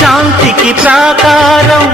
శాంతికి ప్రాకారం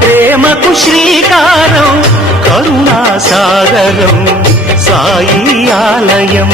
ప్రేమకు శ్రీకారం కరుణాసాగరం సాయి ఆలయం.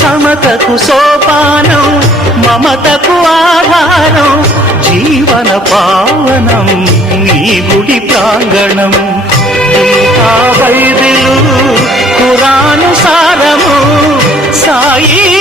సమతకు సోపానం మమతకు ఆధారం జీవన పావనం నీ గుడి ప్రాంగణం. గీతా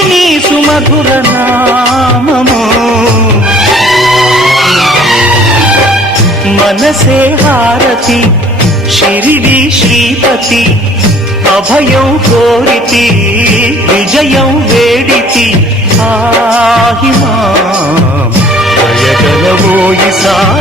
నీ సుమధుర నామము. మనసే హారతి షిరిడి శ్రీపతి అభయం కోరితి విజయం వేడితి ఆహిమా. దయగలవోయి సాయిరా